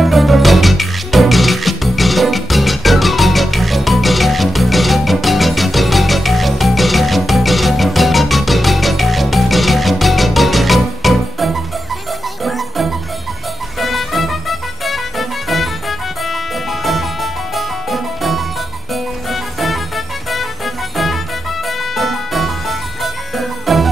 Thank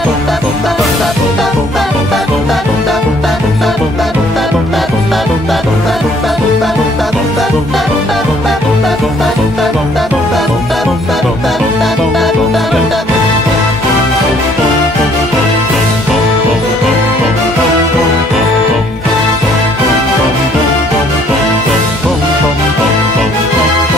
bomba,